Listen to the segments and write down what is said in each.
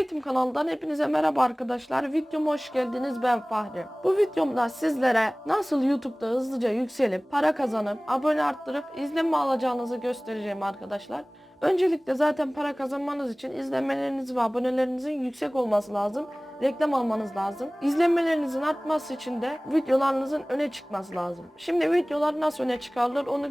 Eğitim kanalından hepinize merhaba arkadaşlar. Videoma hoş geldiniz ben Fahri. Bu videomda sizlere nasıl YouTube'da hızlıca yükselip para kazanıp abone arttırıp izlenme alacağınızı göstereceğim arkadaşlar. Öncelikle zaten para kazanmanız için izlenmeleriniz ve abonelerinizin yüksek olması lazım. Reklam almanız lazım. İzlenmelerinizin artması için de videolarınızın öne çıkması lazım. Şimdi videolar nasıl öne çıkarılır onu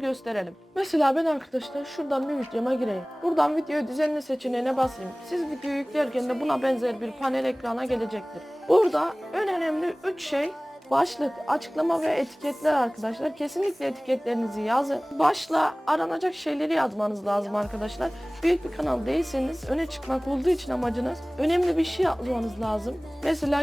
gösterelim. Mesela ben arkadaşlar şuradan bir videoma gireyim. Buradan videoyu düzenli seçeneğine basayım. Siz videoyu yüklerken de buna benzer bir panel ekrana gelecektir. Burada en önemli 3 şey Başlık, açıklama ve etiketler arkadaşlar. Kesinlikle etiketlerinizi yazın. Başla aranacak şeyleri yazmanız lazım arkadaşlar. Büyük bir kanal değilseniz öne çıkmak olduğu için amacınız önemli bir şey yazmanız lazım. Mesela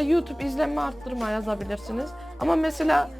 YouTube izlenme arttırma yazabilirsiniz. Ama mesela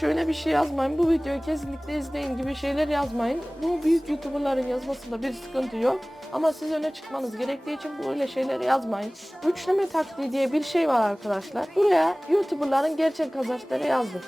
şöyle bir şey yazmayın. Bu videoyu kesinlikle izleyin gibi şeyler yazmayın. Bu büyük YouTuber'ların yazmasında bir sıkıntı yok. Ama siz öne çıkmanız gerektiği için böyle şeyleri yazmayın. Üçleme taktiği diye bir şey var arkadaşlar. Buraya YouTuber'ların gerçek kazançları yazdım.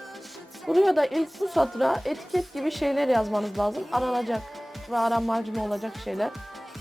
Buraya da ilk bu satıra etiket gibi şeyler yazmanız lazım. Aranacak ve aranmacımı olacak şeyler.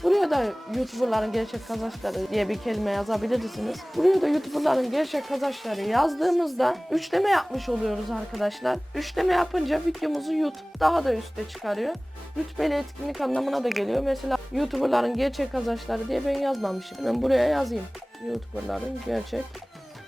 Buraya da YouTuber'ların gerçek kazançları diye bir kelime yazabilirsiniz. Buraya da YouTuber'ların gerçek kazançları yazdığımızda üçleme yapmış oluyoruz arkadaşlar. Üçleme yapınca videomuzu YouTube daha da üste çıkarıyor. Rütbeli etkinlik anlamına da geliyor. Mesela YouTuber'ların gerçek kazançları diye ben yazmamışım. Hemen buraya yazayım. YouTuber'ların gerçek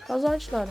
kazançları.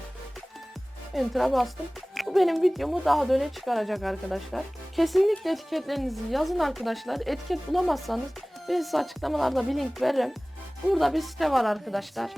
Enter'a bastım. Bu benim videomu daha da öne çıkaracak arkadaşlar. Kesinlikle etiketlerinizi yazın arkadaşlar. Etiket bulamazsanız ben size açıklamalarda bir link veririm. Burada bir site var arkadaşlar.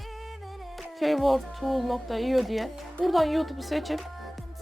keywordtool.io diye. Buradan YouTube'u seçip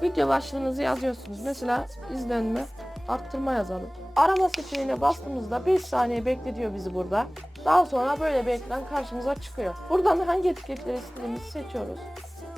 video başlığınızı yazıyorsunuz. Mesela izlenme arttırma yazalım. Arama seçeneğine bastığımızda 5 saniye bekletiyor bizi burada. Daha sonra böyle bir ekran karşımıza çıkıyor. Buradan hangi etiketleri istediğimizi seçiyoruz.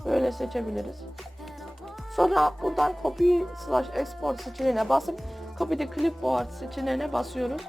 Böyle seçebiliriz. Sonra buradan copy slash export seçeneğine basıp copy the clipboard seçeneğine basıyoruz.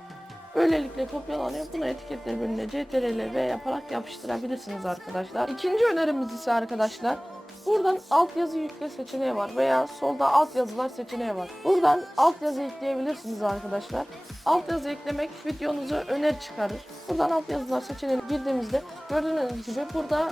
Böylelikle kopyalanıyor. Bunu etiketleri bölümüne CTRL V yaparak yapıştırabilirsiniz arkadaşlar. İkinci önerimiz ise arkadaşlar Buradan altyazı yükle seçeneği var veya solda altyazılar seçeneği var. Buradan altyazı ekleyebilirsiniz arkadaşlar. Altyazı eklemek videonuzu öne çıkarır. Buradan altyazılar seçeneğine girdiğimizde gördüğünüz gibi burada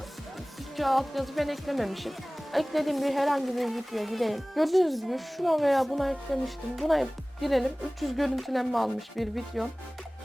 Türkçe altyazı ben eklememişim. Eklediğim bir herhangi bir videoya gideyim. Gördüğünüz gibi şuna veya buna eklemiştim. Buna girelim. 300 görüntülenme almış bir video.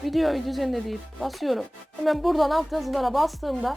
Videoyu düzenle deyip basıyorum. Hemen buradan altyazılara bastığımda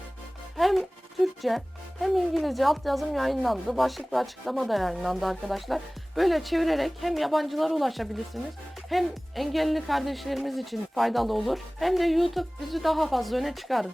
hem Türkçe hem İngilizce altyazım yayınlandı. Başlık ve açıklama da yayınlandı arkadaşlar. Böyle çevirerek hem yabancılara ulaşabilirsiniz hem engelli kardeşlerimiz için faydalı olur. Hem de YouTube bizi daha fazla öne çıkarır.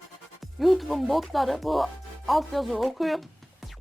YouTube'un botları bu altyazı okuyup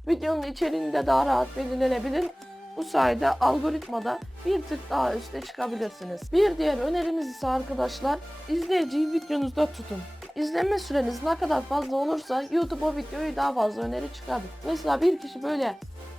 videonun içeriğini de daha rahat belirlenebilir. Bu sayede algoritmada bir tık daha üste çıkabilirsiniz. Bir diğer önerimiz ise arkadaşlar izleyiciyi videonuzda tutun. İzlenme süreniz ne kadar fazla olursa YouTube o videoyu daha fazla öneri çıkarır. Mesela bir kişi böyle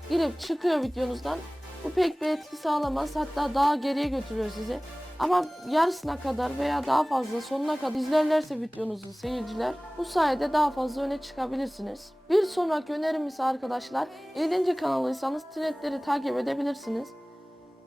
girip çıkıyor videonuzdan bu pek bir etki sağlamaz hatta daha geriye götürüyor sizi. Ama yarısına kadar veya daha fazla sonuna kadar izlerlerse videonuzu seyirciler bu sayede daha fazla öne çıkabilirsiniz. Bir sonraki önerim ise arkadaşlar eğlence kanalıysanız trendleri takip edebilirsiniz.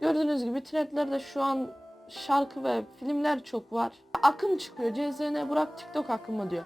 Gördüğünüz gibi trendlerde şu an şarkı ve filmler çok var. Akım çıkıyor. CZN bırak TikTok akımı diyor.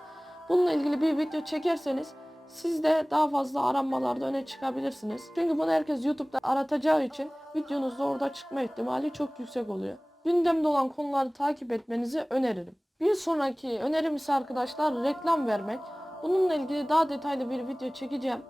Bununla ilgili bir video çekerseniz siz de daha fazla aranmalarda öne çıkabilirsiniz. Çünkü bunu herkes YouTube'da aratacağı için videonuzda orada çıkma ihtimali çok yüksek oluyor. Gündemde olan konuları takip etmenizi öneririm. Bir sonraki önerim ise arkadaşlar reklam vermek. Bununla ilgili daha detaylı bir video çekeceğim.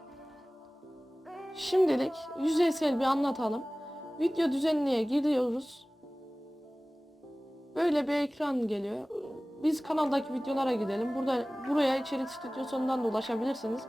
Şimdilik yüzeysel bir anlatalım. Video düzenliğe giriyoruz. Böyle bir ekran geliyor. Biz kanaldaki videolara gidelim. Burada buraya içerik stüdyosundan da ulaşabilirsiniz.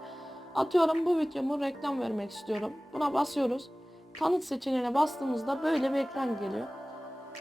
Atıyorum bu videomu reklam vermek istiyorum. Buna basıyoruz. Tanıt seçeneğine bastığımızda böyle bir ekran geliyor.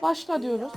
Başla diyoruz.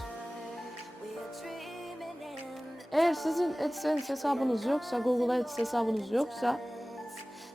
Eğer sizin AdSense hesabınız yoksa, Google Ads hesabınız yoksa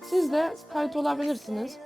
siz de kayıt olabilirsiniz.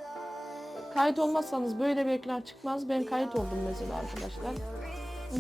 Kayıt olmazsanız böyle bir ekran çıkmaz. Ben kayıt oldum mesela arkadaşlar.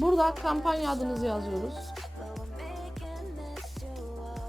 Burada kampanya adınızı yazıyoruz.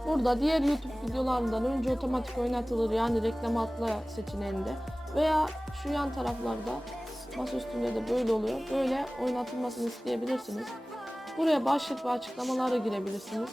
Burada diğer YouTube videolarından önce otomatik oynatılır yani reklam atla seçeneğinde veya şu yan taraflarda masa üstünde de böyle oluyor. Böyle oynatılmasını isteyebilirsiniz. Buraya başlık ve açıklamalara girebilirsiniz.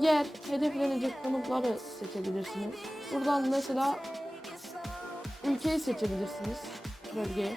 yer, hedeflenecek konutları seçebilirsiniz. Buradan mesela ülkeyi seçebilirsiniz, bölgeyi.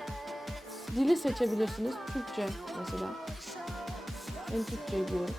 Dili seçebilirsiniz, Türkçe mesela. Ben Türkçe diyorum.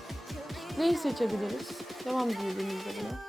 Neyi seçebiliriz? Devam dediğimizde buna.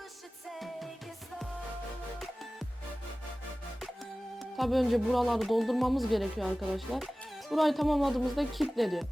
Tabi önce buraları doldurmamız gerekiyor arkadaşlar. Burayı tamamladığımızda kitle diyor.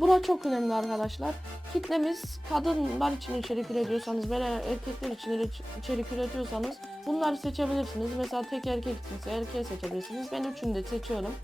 Bura çok önemli arkadaşlar. Kitlemiz kadınlar için içerik üretiyorsanız veya erkekler için içerik üretiyorsanız bunları seçebilirsiniz. Mesela tek erkek içinse erkeği seçebilirsiniz. Ben üçünü de seçiyorum.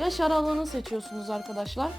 Yaş aralığını seçiyorsunuz arkadaşlar.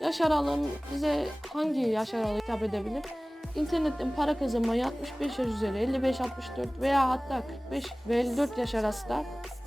Yaş aralığım bize hangi yaş aralığı hitap edebilir? İnternetten para kazanmayı 65 yaş üzeri 55 64 veya hatta 45 ve 54 yaş arası da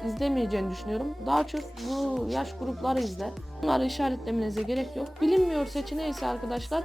izlemeyeceğini düşünüyorum. Daha çok bu yaş grupları izler. Bunları işaretlemenize gerek yok. Bilinmiyor seçeneği ise arkadaşlar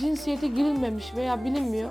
cinsiyeti girilmemiş veya bilinmiyor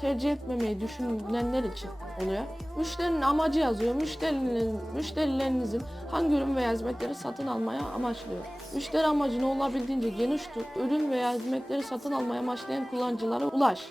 tercih etmemeyi düşünenler için oluyor. Müşterinin amacı yazıyor. Müşterilerin, müşterilerinizin hangi ürün veya hizmetleri satın almaya amaçlıyor. Müşteri amacını olabildiğince geniş tut. Ürün veya hizmetleri satın almaya amaçlayan kullanıcılara ulaş.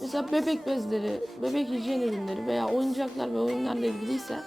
Mesela bebek bezleri, bebek hijyen ürünleri veya oyuncaklar ve oyunlarla ilgiliyse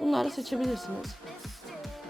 bunları seçebilirsiniz.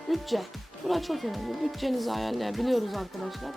Bütçe. Bura çok önemli. Bütçenizi ayarlayabiliyoruz arkadaşlar.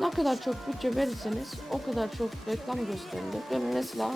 Ne kadar çok bütçe verirseniz o kadar çok reklam gösterilir. Ben mesela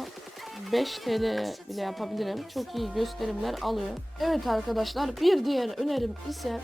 5 TL bile yapabilirim. Çok iyi gösterimler alıyor. Evet arkadaşlar bir diğer önerim ise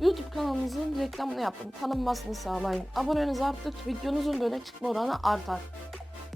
YouTube kanalınızın reklamını yapın. Tanınmasını sağlayın. Aboneniz arttıkça videonuzun öne çıkma oranı artar.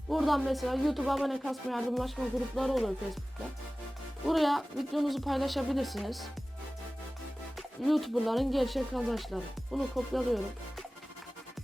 Buradan mesela YouTube abone kasma yardımlaşma grupları oluyor Facebook'ta. Buraya videonuzu paylaşabilirsiniz. YouTuber'ların gerçek kazançları. Bunu kopyalıyorum.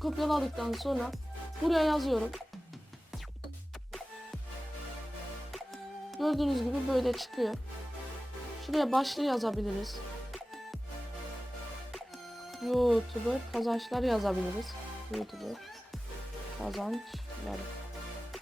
Kopyaladıktan sonra buraya yazıyorum. Gördüğünüz gibi böyle çıkıyor. Şuraya başlığı yazabiliriz. YouTuber kazançları yazabiliriz. YouTuber kazançları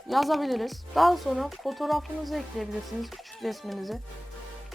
yazabiliriz. Daha sonra fotoğrafınızı ekleyebilirsiniz küçük resminizi.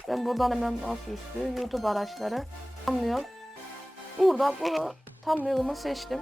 Ben buradan hemen masaüstü YouTube araçları thumbnail. Burada bunu thumbnail'ımı seçtim.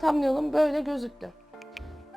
Thumbnail'ım böyle gözüktü.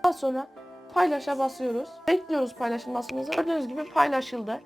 Daha sonra paylaşa basıyoruz. Bekliyoruz paylaşılmasını. Gördüğünüz gibi paylaşıldı.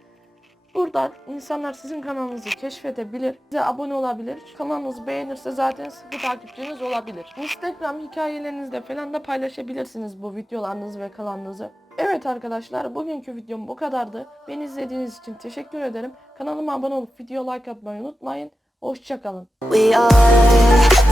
Buradan insanlar sizin kanalınızı keşfedebilir, size abone olabilir. Kanalınızı beğenirse zaten sıkı takipçiniz olabilir. Instagram hikayelerinizde falan da paylaşabilirsiniz bu videolarınızı ve kanalınızı. Evet arkadaşlar bugünkü videom bu kadardı. Beni izlediğiniz için teşekkür ederim. Kanalıma abone olup video like atmayı unutmayın. Hoşçakalın. We are,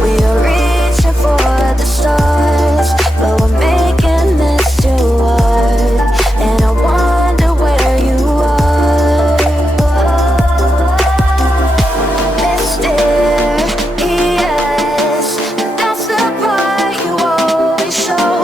we are.